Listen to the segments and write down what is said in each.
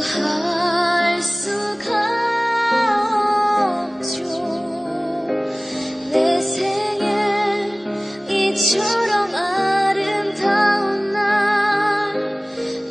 할 수가 없죠. 내 생에 이처럼 아름다운 날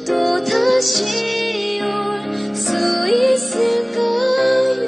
또 다시 올 수 있을까요?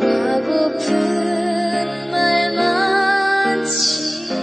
하고픈 말 많지만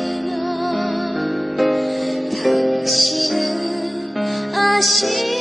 당신은 아시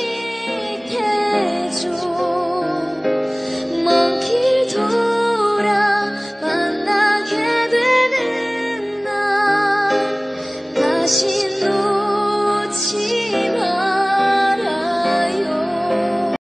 心路。